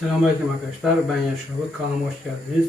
Selamünaleyküm arkadaşlar. Ben Yaşarlı. Kanalıma hoş geldiniz.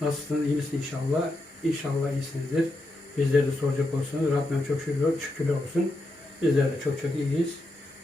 Nasılsınız? İyi misiniz inşallah? İnşallah iyisinizdir. Bizleri de soracak olursanız Rabbim çok şükür, şükürler olsun. Bizler de çok çok iyiyiz.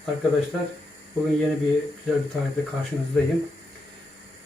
Arkadaşlar bugün yeni bir güzel bir tarihte karşınızdayım.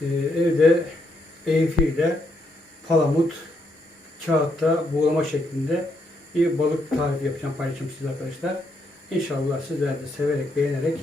Ee, evde Eyfi'yle palamut kağıtta buğulama şeklinde bir balık tarifi yapacağım paylaşacağım size arkadaşlar. İnşallah sizler de severek beğenerek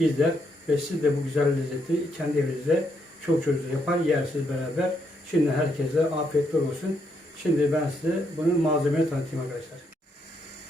izler ve siz de bu güzel lezzeti kendi evinizde çok güzel yapar yersiniz beraber. Şimdi herkese afiyetler olsun. Şimdi ben size bunun malzemelerini tanıtayım arkadaşlar.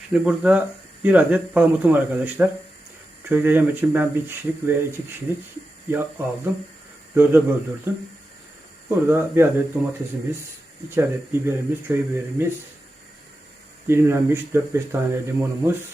Şimdi burada bir adet palamutum var arkadaşlar. Köyde yemek için ben bir kişilik veya iki kişilik aldım. Dörde böldürdüm. Burada bir adet domatesimiz, iki adet biberimiz, köy biberimiz, dilimlenmiş 4-5 tane limonumuz,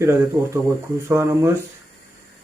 bir adet orta boy kuru soğanımız,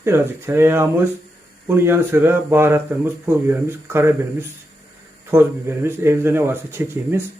birazcık tereyağımız, bunun yanı sıra baharatlarımız, pul biberimiz, karabiberimiz, toz biberimiz, elinizde ne varsa çekiğimiz,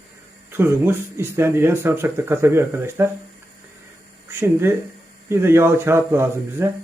tuzumuz, isteyen dileyen sarımsak da katabilir arkadaşlar. Şimdi bir de yağlı kağıt lazım bize.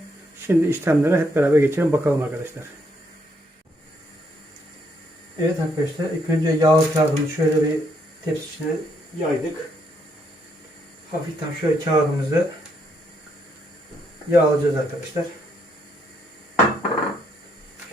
Şimdi işlemlere hep beraber geçelim bakalım arkadaşlar. Evet arkadaşlar ilk önce yağlı kağıdımızı şöyle bir tepsi içine yaydık. Hafiften şöyle kağıdımızı yağlayacağız arkadaşlar.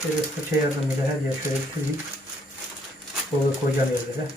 Şöyle fırça yardımıyla her yer şöyle süreyim. Balığı koyacağım yerlere.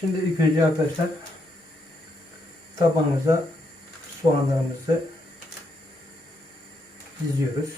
Şimdi ilk önce arkadaşlar tabağımıza soğanlarımızı diziyoruz.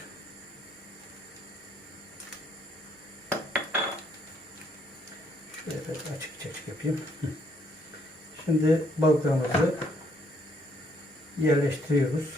Şöyle açık açık yapayım. Şimdi balıklarımızı yerleştiriyoruz.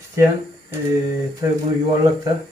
İsteyen eee tabi bunu yuvarlak da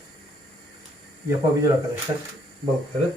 yapabilir arkadaşlar balıkları.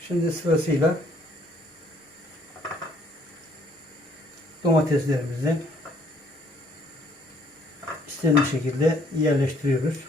Şimdi sırasıyla domateslerimizi istediğimiz şekilde yerleştiriyoruz.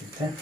Şekilde.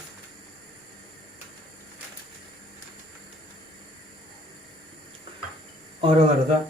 Aralara da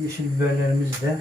yeşil biberlerimizi de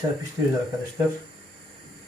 serpiştiririz arkadaşlar.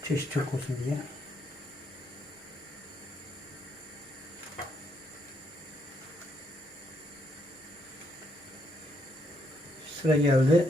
Çeşit çok olsun diye. Sıra geldi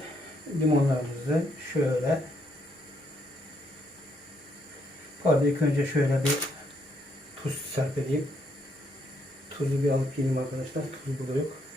limonlarımızı şöyle Pardon ilk önce şöyle bir tuz serpeleyeyim. Tuzu bir alıp geleyim arkadaşlar. Tuz burada yok.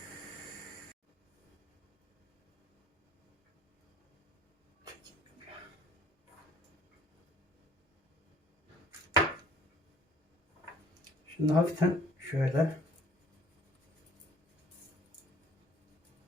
Şimdi hafiften şöyle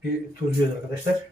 bir tuzluyoruz arkadaşlar.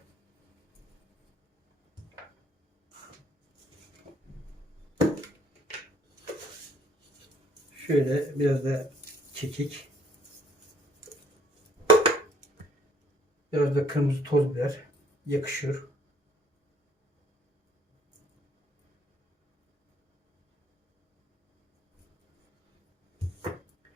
Şöyle biraz da kekik. Biraz da kırmızı toz biber yakışıyor.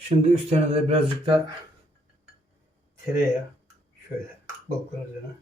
Şimdi üstüne de birazcık da tereyağı şöyle balıkların üzerine.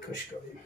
Kaşık alayım.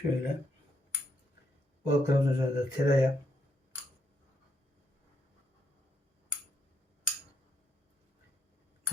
Şöyle balıkların üzerinde tereyağı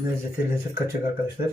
lezzeti lezzet kaçacak arkadaşlar.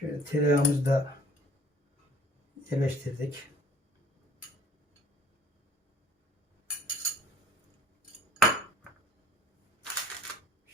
Şöyle tereyağımız da Eleştirdik.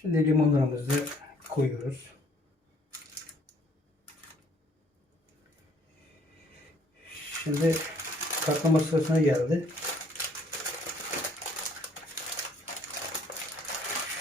Şimdi limonlarımızı koyuyoruz. Şimdi katlama sırasına geldi.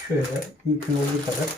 Şöyle mümkün olduğu kadar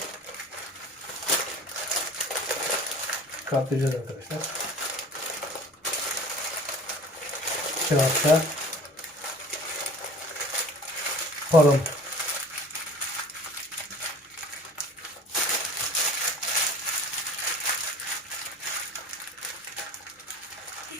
katlayacağız arkadaşlar. Kağıtta param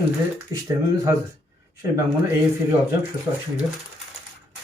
Şimdi işlemimiz hazır. Şimdi ben bunu airfryer alacağım. Şurası açılıyor.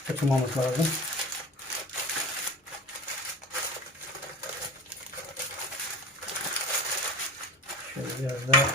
Açılmaması lazım. Şöyle biraz daha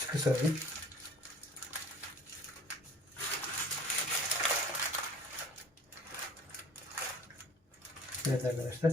sıkı sarayım. Evet arkadaşlar.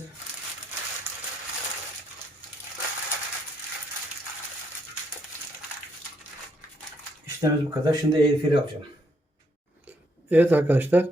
İşlemimiz bu kadar. Şimdi airfryer alacağım. Evet arkadaşlar.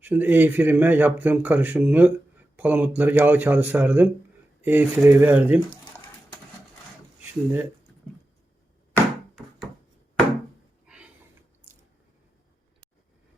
Şimdi airfryer'ime yaptığım karışımlı palamutları yağlı kağıda sardım. Airfryer'e verdim. Şimdi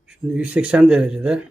Şimdi 180 derecede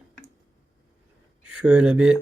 şöyle bir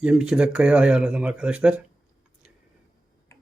22 dakikaya ayarladım arkadaşlar.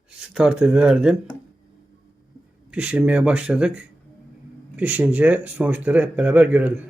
Start'ı verdim. Pişirmeye başladık. Pişince sonuçları hep beraber görelim.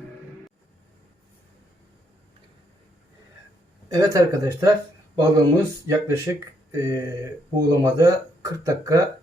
Evet arkadaşlar balığımız yaklaşık e, buğulamada 40 dakika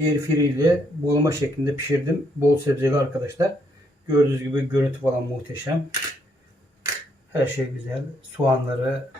airfryer ile buğulama şeklinde pişirdim. Bol sebzeli arkadaşlar. Gördüğünüz gibi görüntü falan muhteşem. Her şey güzel. Soğanları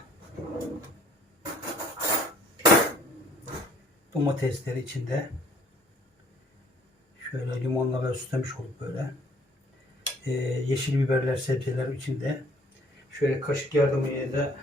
domatesleri içinde. Şöyle limonla böyle süslemiş olduk böyle. Ee, yeşil biberler, sebzeler içinde. Şöyle kaşık yardımıyla da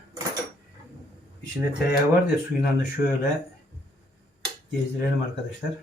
içinde tereyağı var ya suyundan da şöyle gezdirelim arkadaşlar.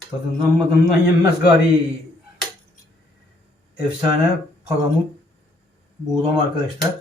Tadından madından yenmez gari. Efsane palamut buğulama arkadaşlar.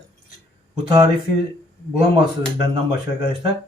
Bu tarifi bulamazsınız benden başka arkadaşlar.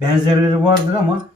Benzerleri vardır ama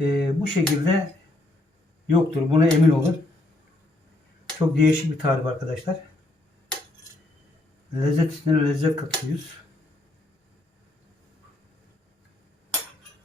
e, bu şekilde yoktur. Buna emin olun. Çok değişik bir tarif arkadaşlar. Lezzet üstüne lezzet katıyoruz.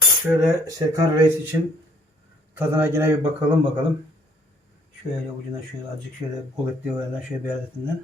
Şöyle Serkan Reis için tadına yine bir bakalım bakalım. Şöyle ucuna şöyle azıcık şöyle bol etli orandan şöyle beyaz etinden.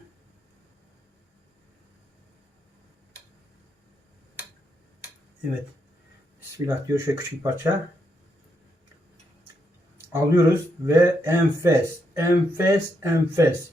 Evet. Bismillah diyor şöyle küçük bir parça. Alıyoruz ve enfes, enfes, enfes.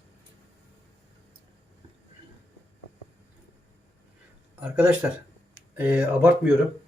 Arkadaşlar e, abartmıyorum.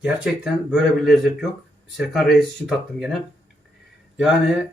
Gerçekten böyle bir lezzet yok. Serkan Reis için tattım gene. Yani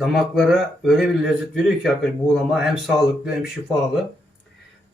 damaklara öyle bir lezzet veriyor ki arkadaşlar buğulama hem sağlıklı hem şifalı.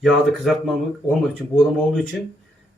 Yağda kızartma olmadığı için, buğulama olduğu için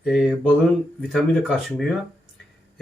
e, balığın vitamini kaçmıyor.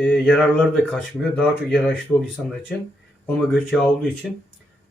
E, yararları da kaçmıyor. Daha çok yararlı oluyor insanlar için. Omega göç yağı olduğu için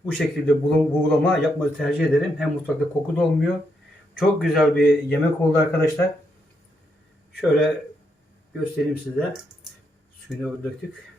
bu şekilde buğu- buğulama yapmayı tercih ederim. Hem mutfakta koku da olmuyor. Çok güzel bir yemek oldu arkadaşlar. Şöyle göstereyim size. Suyunu döktük.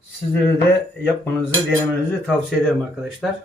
Sizlere de yapmanızı, denemenizi tavsiye ederim arkadaşlar.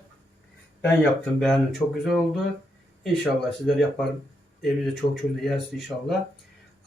Ben yaptım, beğendim. Çok güzel oldu. İnşallah sizler yapar. Evinizde çok çok yersiniz inşallah.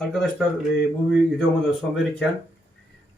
Arkadaşlar e, bu videoma da son verirken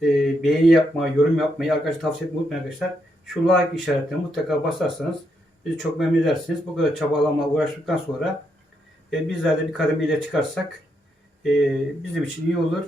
e, beğeni yapmayı, yorum yapmayı arkadaşlar tavsiye etmeyi unutmayın arkadaşlar. Şu like işaretine mutlaka basarsanız bizi çok memnun edersiniz. Bu kadar çabalama, uğraştıktan sonra e, bizler de bir kademe ile çıkarsak e, bizim için iyi olur.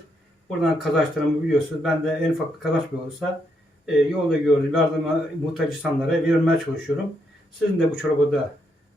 Buradan kazançlarımı biliyorsunuz. Ben de en ufak bir kazanç bile olursa e, yolda gördüğüm yardıma muhtaç insanlara verilmeye çalışıyorum. Sizin de bu çorbada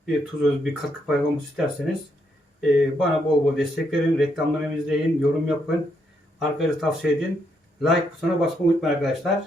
bir tuzuz, bir katkı payı olması isterseniz e, bana bol bol destek verin. Reklamlarımı izleyin, yorum yapın. Arkadaşlar tavsiye edin. Like butonuna basmayı unutmayın arkadaşlar.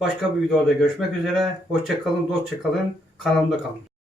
Başka bir videoda görüşmek üzere. Hoşça kalın, dostça kalın. Kanalımda kalın.